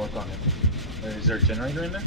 Work on it. Is there a generator in there?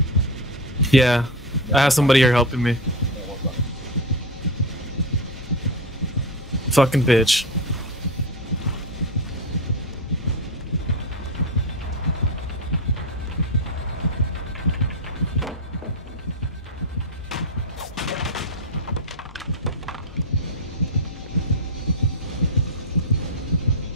Yeah, I have somebody here helping me. Yeah. Fucking bitch.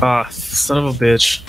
Ah, son of a bitch.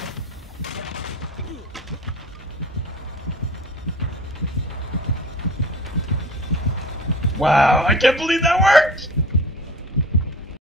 Wow, I can't believe that worked!